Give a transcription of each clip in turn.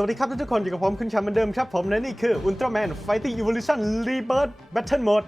สวัสดีครับทุกคนอยู่กับผมคุณแชมเหมือนเดิมครับผมและนี่คือ Ultraman Fighting Evolution Rebirth Battle Mode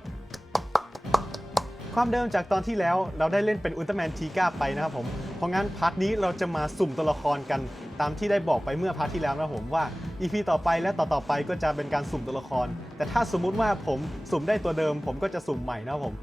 ความเดิมจากตอนที่แล้วเราได้เล่นเป็นอุลตร้าแมนทีก้าไปนะครับผม เพราะงั้นพาร์ทนี้เราจะมาสุ่มตัวละครกันตามที่ได้บอกไปเมื่อพาร์ทที่แล้วนะผมว่า EP ต่อไปและต่อๆไปก็จะเป็นการสุ่มตัวละคร แต่ถ้าสมมุติว่าผมสุ่มได้ตัวเดิม ผมก็จะสุ่มใหม่นะผม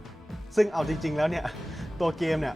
ซึ่งเอาจริง ๆ แล้วเนี่ยตัวเกมเนี่ย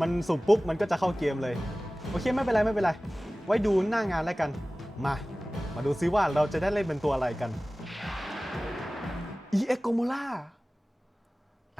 มันสุ่มปุ๊บมันก็จะเข้าเกมเลย โอเคไม่เป็นไรไม่เป็นไร ไว้ดูหน้างานแล้วกัน มา มาดูซิว่าเราจะได้เล่นเป็นตัวอะไรกัน EX g o m o l a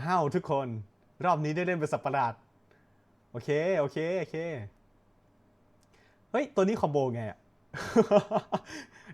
อ้าวทุกคน รอบนี้ได้เล่นเป็นสัตว์ประหลาด โอเค โอเค โอเค เฮ้ย ตัวนี้คอมโบไงอะ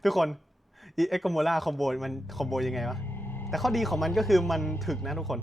ทุกคน EX g o m o l a คอมโบมันคอมโบยังไงวะ แต่ข้อดีของมันก็คือมันถึกนะทุกคน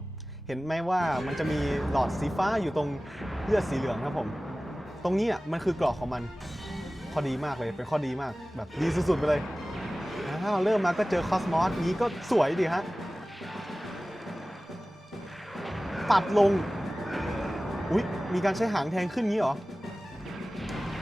เห็นไหมว่ามันจะมีหลอดสีฟ้าอยู่ตรงเลือดสีเหลืองครับผม ตรงนี้อะมันคือกรอกของมัน ข้อดีมากเลย เป็นข้อดีมากแบบดีสุดๆไปเลยอ้าวเริ่มมาก็เจอคอสมอสนี้ก็สวยดีฮะปัดลง อุ๊ย มีการใช้หางแทงขึ้นงี้เหรอ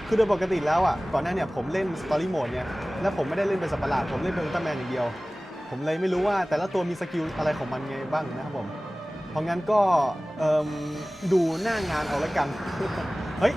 คือโดยปกติแล้วอะ ก่อนหน้าเนี่ยผมเล่นสตอรี่โหมดเนี่ย แล้วผมไม่ได้เล่นเป็นสัตว์ประหลาด ผมเล่นเป็นอุลตร้าแมนอย่างเดียว ผมเลยไม่รู้ว่าแต่ละตัวมีสกิลอะไรของมันไงบ้างนะครับผม เพราะงั้นก็ดูหน้างานเอาละกัน เฮ้ย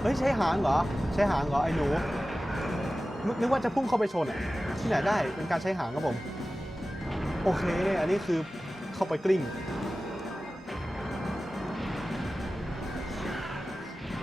เฮ้ยใช้หางเหรอ ใช้หางเหรอไอ้หนูนึกว่าจะพุ่งเข้าไปชนอะที่ไหนได้เป็นการใช้หางครับผม โอเค อันนี้คือเข้าไปกลิ้ง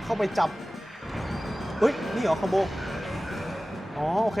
เข้าไปจับเฮ้ย นี่เหรอคอมโบอ๋อโอเค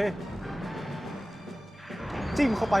จิ้มเข้าไป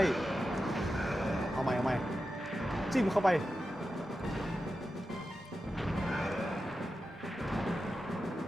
เอาใหม่เอาใหม่จิ้มเข้าไป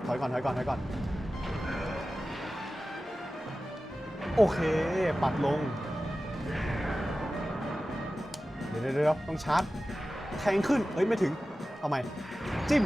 ถอยก่อนถอยก่อนถอยก่อน โอเค ปัดลง เดี๋ยวเดี๋ยวต้องชาร์จ แทงขึ้นเฮ้ย ไม่ถึง เอาใหม่ จิ้ม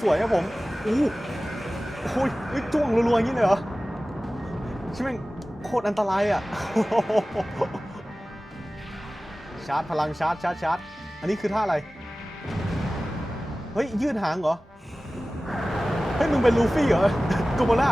สวยครับผม อู้โอ้ยเฮ้ยจ้วงรัวๆอย่างนี้เลยเหรอ ใช่ไหมงโคตรอันตรายอะ ชาร์จพลังชาร์จชาร์จชาร์จ อันนี้คือท่าอะไร เฮ้ย ยืดหางเหรอ เฮ้ย มึงเป็นลูฟี่เหรอโกโมล่า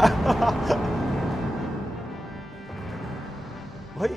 เฮ้ย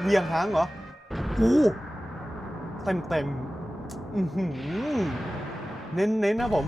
เวียงหางเหรอ อู้เต็มเต็มเน้นเน้นนะผม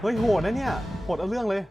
เฮ้ย โหดนะเนี่ย โหดเอาเรื่องเลย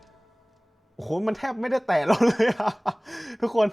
โอ้โห มันแทบไม่ได้แตะเราเลยอะทุกคน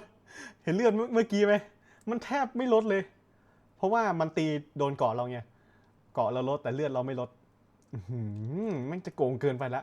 เห็นเลือดเมื่อกี้ไหม มันแทบไม่ลดเลย เพราะว่ามันตีโดนเกาะเราไง เกาะเราลดแต่เลือดเราไม่ลดม่งจะโกงเกินไปละ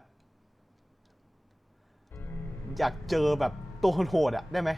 อยากเจอแบบตัวโหดอะได้ไหม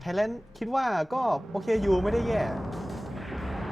ไทยแลนด์คิดว่าก็โอเคอยู่ไม่ได้แย่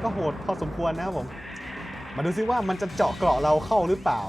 ก็โหดพอสมควรนะครับผม มาดูซิว่ามันจะเจาะเกราะเราเข้าหรือเปล่า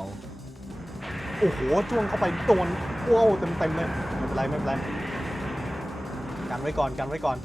โอ้โหจ้วงเข้าไปโดนว้าวเต็มๆเลย ไม่เป็นไรไม่เป็นไร กันไว้ก่อนกันไว้ก่อน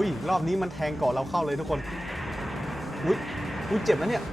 อุ้ยรอบนี้มันแทงเกาะเราเข้าเลยทุกคน อุ้ยอุ้ยเจ็บนะเนี่ย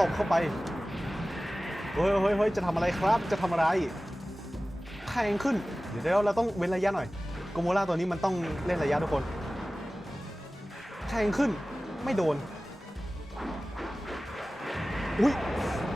ตบเข้าไป เฮ้ยเฮ้ยเฮ้ยจะทำอะไรครับ จะทำอะไรแทงขึ้น เดี๋ยวเราต้องเว้นระยะหน่อยโกโมล่าตัวนี้มันต้องเล่นระยะทุกคนแทงขึ้นไม่โดน อุ้ย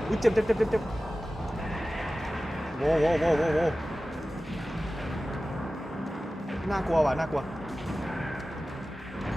อุ้ยเจ็บเจ็บเจ็บเจ็บเจ็บโว้โว้โว้โว้โว้ น่ากลัวว่ะน่ากลัว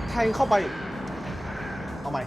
แทงเข้าไป เอาใหม่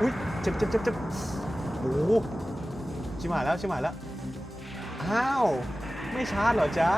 อุ้ยเจ็บเจ็บเจ็บเจ็บโอ้โหชิมหายแล้วชิมหายแล้ว อ้าว ไม่ชาร์จเหรอจ๊ะ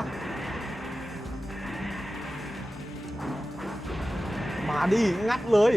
มาดิ งัดเลย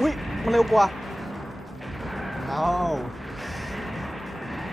อุ้ย มันเร็วกว่าเอา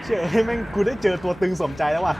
เชื่อให้แม่งกูได้เจอตัวตึงสมใจแล้วว่ะ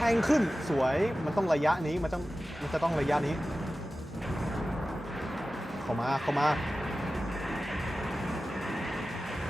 ทงขึ้นสวยมันต้องระยะนี้มันต้องมันจะต้องระยะนี้ เข้ามาเข้ามา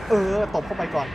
เออตบเข้าไปก่อน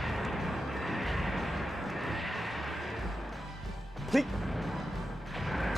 พลิก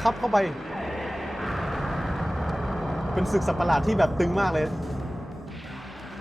ทับเข้าไป เป็นศึกสัตว์ประหลาดที่แบบตึงมากเลย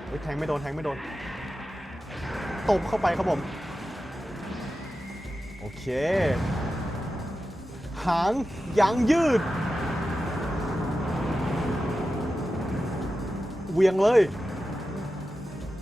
เฮ้ยแทงไม่โดนแทงไม่โดนตบเข้าไปครับผม โอเค หางยางยืดเวียงเลย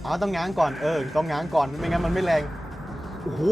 อ๋อต้องง้างก่อนเออต้องง้างก่อนไม่งั้นมันไม่แรงโอ้โห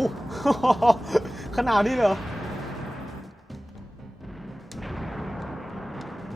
ขนาดนี้เหรอ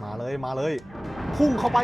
มาเลยมาเลยพุ่งเข้าไป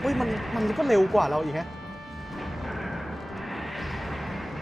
เฮ้ยมันมันก็เร็วกว่าเราอีกฮะ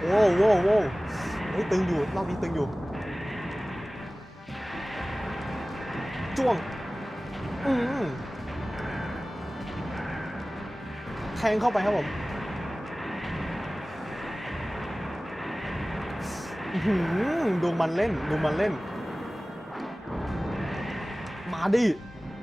โว้วโว้วโว้วเฮ้ยตึงอยู่รอบนี้ตึงอยู่ จ้วง อืมแทงเข้าไปครับผมหือดูมันเล่น ดูมันเล่น มาดิ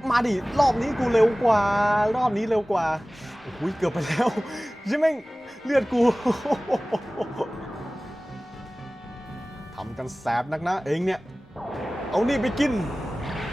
มาดิ รอบนี้กูเร็วกว่า รอบนี้เร็วกว่าโอ้โหเกือบไปแล้วใช่ไหมเลือดกูทำกันแสบนักนะเองเนี่ย เอานี่ไปกิน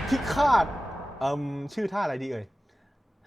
พิฆาตเอ่มชื่อท่าอะไรดีเอ่ย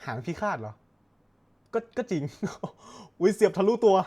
หางพิฆาตเหรอ ก็ก็จริง อุ้ยเสียบทะลุตัว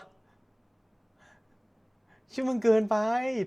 ชื่อมึงเกินไป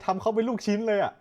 ทำเขาเป็นลูกชิ้นเลยอะ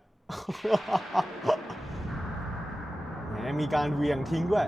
แหมมีการเวียงทิ้งด้วย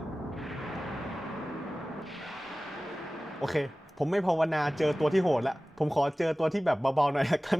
โอเค ผมไม่ภาวนาเจอตัวที่โหดละ ผมขอเจอตัวที่แบบเบาๆหน่อยละกัน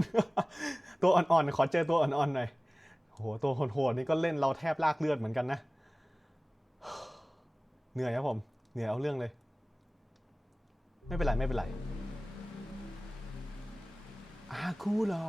ตัวอ่อนๆ ขอเจอตัวอ่อนๆหน่อย โหตัวโหดๆนี่ก็เล่นเราแทบลากเลือดเหมือนกันนะ เหนื่อยครับผม เหนื่อยเอาเรื่องเลย ไม่เป็นไรไม่เป็นไรอากูเหรอ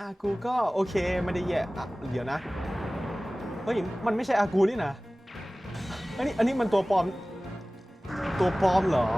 อากูก็โอเคไม่ได้แย่อะเดี๋ยวนะเฮ้ยมันไม่ใช่อากูนี่นะอันนี้อันนี้มันตัวปลอม ตัวปลอมเหรอ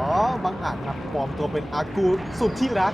บางอาจครับปลอมตัวเป็นอากูสุดที่รัก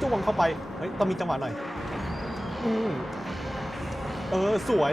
จ้วงเข้าไปเฮ้ยต้องมีจังหวะหน่อย อืม เออสวย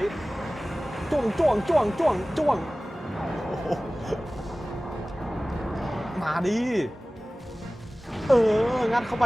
จ้วงจ้วงจ้วงจ้วงจ้วงโอ้โหมาดิเออ งัดเข้าไป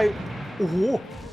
โอ้โห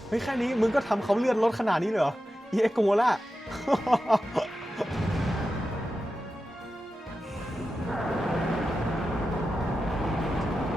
เฮ้ยแค่นี้มึงก็ทำเขาเลื่อนรถขนาดนี้เลยเหรอเอ็กโกโมล่า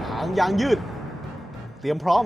หางยางยืด เตรียมพร้อม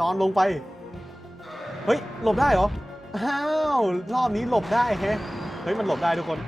นอนลงไป เฮ้ย หลบได้เหรอ อ้าว รอบนี้หลบได้แฮะเฮ้ยมันหลบได้ทุกคน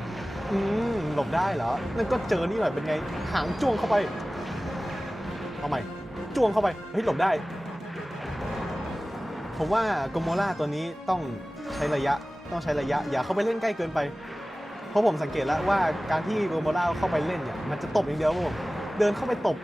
อืมหลบได้เหรอ นั่นก็เจอนี่หน่อยเป็นไง หางจ้วงเข้าไป เอาใหม่ จ้วงเข้าไป เฮ้ยหลบได้ ผมว่าโกโมล่าตัวนี้ต้องใช้ระยะ ต้องใช้ระยะ อย่าเข้าไปเล่นใกล้เกินไป เพราะผมสังเกตแล้วว่าการที่โกโมล่าเข้าไปเล่นเนี่ย มันจะตบอย่างเดียวผม เดินเข้าไปตบ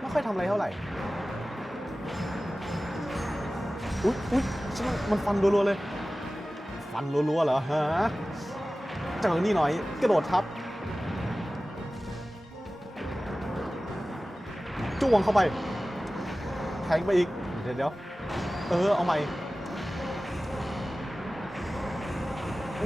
ไม่ค่อยทำอะไรเท่าไหร่ อุ๊ยอุ๊ยใช่ไหมมันฟันรัวๆเลย ฟันรัวๆเหรอฮะเจอนี่หน่อย กระโดดทับจ้วงเข้าไปแทงไปอีก เดี๋ยวเดี๋ยวเออ เอาใหม่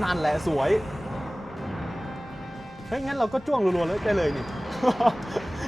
นั่นแหละสวย เฮ้ย งั้นเราก็จ้วงรัวๆเลยได้เลยนี่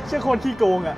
เชื่อคนขี้โกงอะ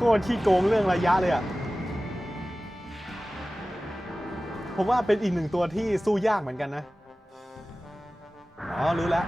โคตรขี้โกงเรื่องระยะเลยอะ ผมว่าเป็นอีกหนึ่งตัวที่สู้ยากเหมือนกันนะ อ๋อ รู้แล้ว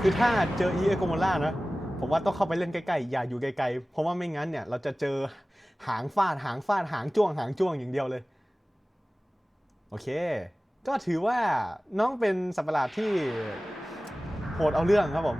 คือถ้าเจอ e ีเอโกโมล่านะ ผมว่าต้องเข้าไปเล่นใกล้ๆ อย่าอยู่ไกลๆ เพราะว่าไม่งั้นเนี่ย เราจะเจอหางฟาดหางฟาดหางจ้วงหางจ้วงอย่างเดียวเลย โอเค ก็ถือว่าน้องเป็นสัตว์ประหลาดที่โหดเอาเรื่องครับผม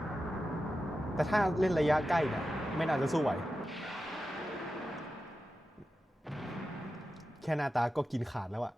แต่ถ้าเล่นระยะใกล้เนี่ยไม่น่าจะสู้ไหว ค่หน้าตาก็กินขาดแล้วอะ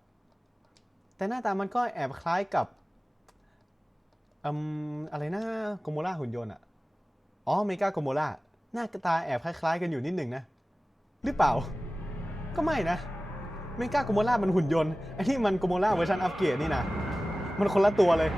แต่หน้าตามันก็แอบคล้ายกับอืมอะไรนะโกโมล่าหุ่นยนต์อะอ๋อเมกาโกโมล่าหน้าตาแอบคล้ายๆกันอยู่นิดหนึ่งนะ หรือเปล่า ก็ไม่นะเมกาโกโมล่ามันหุ่นยนต์ไอ้นี่มันโกโมล่าเวอร์ชันอัปเกรดนี่นะมันคนละตัวเลย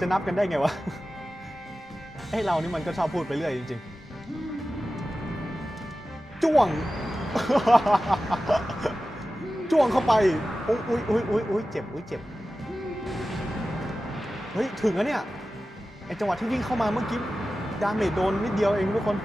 จะนับกันได้ไงวะไอ้เรานี่มันก็ชอบพูดไปเรื่อยจริงๆ จ้วง จ้วงเข้าไปอุ้ยอุ้ยอุ้ยอุ้ยอุ้ยเจ็บอุ้ยเจ็บเฮ้ยถึงแล้วเนี่ยไอจังหวะที่วิ่งเข้ามาเมื่อกี้ดาเมจโดนนิดเดียวเองทุกคน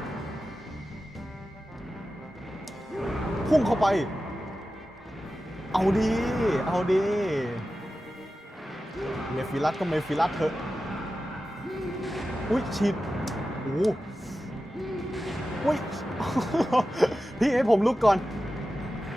พุ่งเข้าไป เอาดี เอาดีเมฟิลัสก็เมฟิลัสเถอะ อุ้ยฉีดโอ้อุ้ยพี่ให้ผมลุกก่อน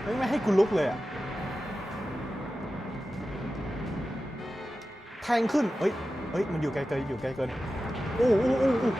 ไม่ไม่ให้กูลุกเลยอะ แทงขึ้นเอ้ยเอ้ยมันอยู่ไกลเกินอยู่ไกลเกินโอ้โอ้โอ้โอ้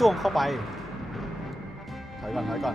จ้วงเข้าไปถอยก่อนถอยก่อน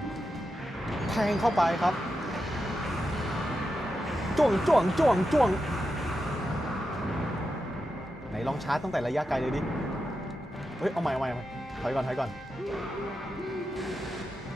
แทงเข้าไปครับจ้วงจ้วงจ้วงจ้วงไหนลองชาร์จตั้งแต่ระยะไกลเลยดิเฮ้ยเอาใหม่เอาใหม่เอาใหม่ถอยก่อนถอยก่อน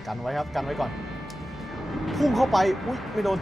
กันไว้ครับกันไว้ก่อนพุ่งเข้าไปอุ้ยไม่โดน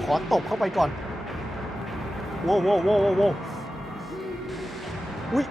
ขอตบเข้าไปก่อนโว้วโว้วโว้วโว้วโว้วอุ้ย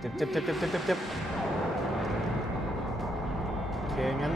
เจ็บเจ็บเจ็บเจ็บเจ็บเจ็บเจ็บโอเค งั้น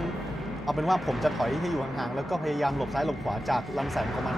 เอาเป็นว่าผมจะถอยให้อยู่ห่างๆ แล้วก็พยายามหลบซ้ายหลบขวาจากลำแสงของมัน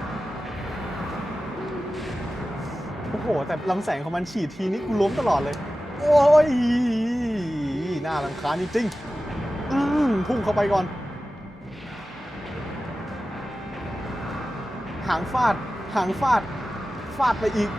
โอ้โห แต่ลำแสงของมันฉีดทีนี้กูล้มตลอดเลย โอ้ยน่ารำคาญจริงๆพุ่งเข้าไปก่อน หางฟาด หางฟาด ฟาดไปอีก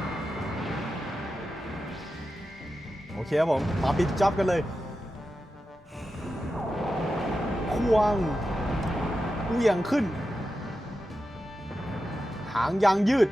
โอเคครับผม มาปิดจ็อบกันเลยควงเหวี่ยงขึ้น หางยางยืด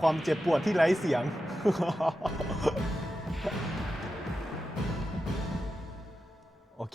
ความเจ็บปวดที่ไร้เสียง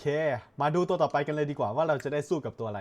เค มาดูตัวต่อไปกันเลยดีกว่าว่าเราจะได้สู้กับตัวอะไร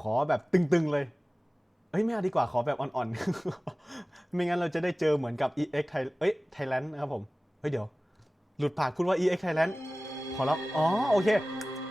ขอแบบตึงๆเลยเอ้ยไม่เอาดีกว่าขอแบบอ่อนๆ ไม่งั้นเราจะได้เจอเหมือนกับ EX Thai เอ้ย Thailand นะครับผม เฮ้ยเดี๋ยว หลุดปากคุณว่า EX Thailand ขอรับ อ๋อโอเค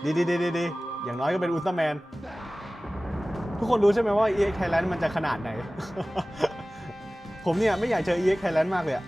ดีดีดีดีดีอย่างน้อยก็เป็นอุลตร้าแมน ทุกคนรู้ใช่ไหมว่า EX Thailand มันจะขนาดไหน ผมเนี่ยไม่อยากเจอ EX Thailand มากเลยอะ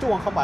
จ้วงเข้าไป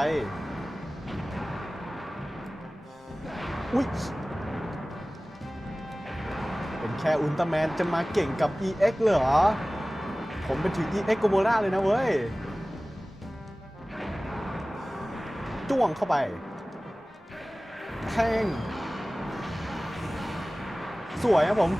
อุ้ย เป็นแค่อุลตร้าแมนจะมาเก่งกับ EX เหรอ ผมเป็นถึง EX โกโมราเลยนะเว้ย จ้วงเข้าไป แทง สวยครับผม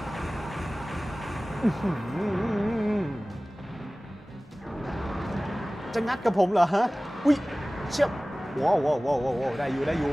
จะงัดกับผมเหรอฮะ อุ้ย เชี่ยว้าวว้าวว้าวว้าวได้อยู่ ได้อยู่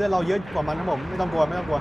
ลือดเราเยอะกว่ามันนะผมไม่ต้องกลัวไม่ต้องกลัว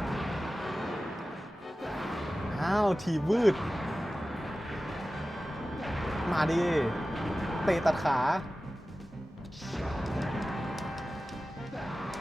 อ้าวทีบวืด มาดิเตะตัดขา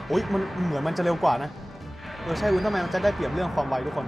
โอ้ยมันเหมือนมันจะเร็วกว่านะเออใช่อุลตร้าแมนมันจะได้เปรียบเรื่องความไวทุกคน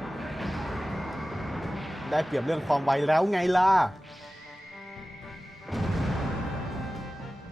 ได้เปรียบเรื่องความไวแล้วไงล่ะ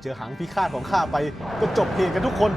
เจอหางพิฆาตของข้าไปก็จบเพลงกันทุกคน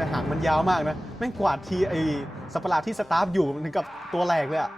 แต่หางมันยาวมากนะแม่งกวาดทีไอสัประหลาดที่สตาร์ฟอยู่ถึงกับตัวแหลกเลยอะ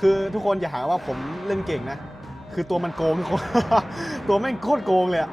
คือทุกคนอย่าหาว่าผมเล่นเก่งนะ คือตัวมันโกงทุกคนตัวแม่งโคตรโกงเลยอะ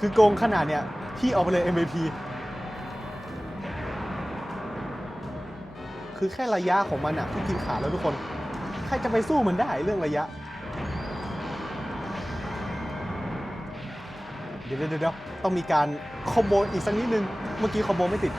คือโกงขนาดเนี้ยพี่เอาไปเลย MVP คือแค่ระยะของมันอะที่กินขาดแล้วทุกคน ใครจะไปสู้มันได้เรื่องระยะ ดี๋ยวเดี๋ยวเดี๋ยวต้องมีการคอมโบอีกสักนิดนึง เมื่อกี้คอมโบไม่ติด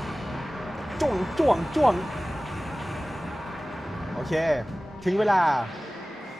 จ้วงจ้วงจ้วง โอเค ถึงเวลา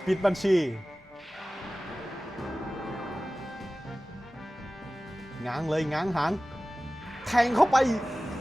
ปิดบัญชี ง้างเลยง้างหาง แทงเข้าไป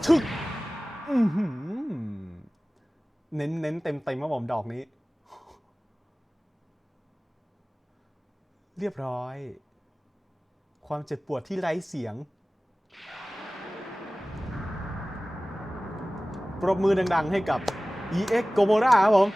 ชึกเน้นเน้นเต็มเต็มว่าผมดอกนี้ เรียบร้อย ความเจ็บปวดที่ไร้เสียง ปรบมือดังๆให้กับ EX Gomora ครับผม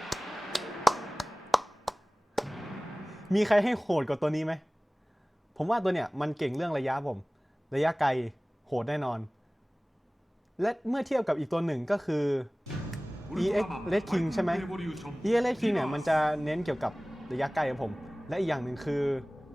มีใครให้โหดกว่าตัวนี้ไหม ผมว่าตัวเนี้ยมันเก่งเรื่องระยะผม ระยะไกลโหดแน่นอน และเมื่อเทียบกับอีกตัวหนึ่งก็คือ EX Red King ใช่ไหม EX Red King เนี่ยมันจะเน้นเกี่ยวกับระยะไกลครับผม และอีกอย่างหนึ่งคือ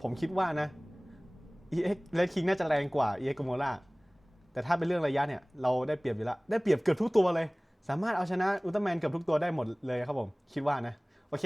ผมคิดว่านะ EX Red King น่าจะแรงกว่า EX Gomora แต่ถ้าเป็นเรื่องระยะเนี่ยเราได้เปรียบอยู่แล้วได้เปรียบเกือบทุกตัวเลย สามารถเอาชนะอุลตร้าแมนเกือบทุกตัวได้หมดเลยครับผม คิดว่านะ โอเค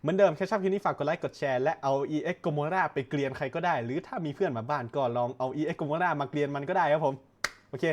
เหมือนเดิมแค่ชอบคลิปนี้ฝากกดไลค์กดแชร์และเอา EX Gomora ไปเกลียนใครก็ได้ หรือถ้ามีเพื่อนมาบ้านก็ลองเอา EX Gomora มาเกลียนมันก็ได้ครับผม โอเค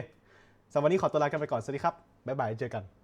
สำหรับวันนี้ขอตัวลากันไปก่อน สวัสดีครับบ๊ายบายเจอกัน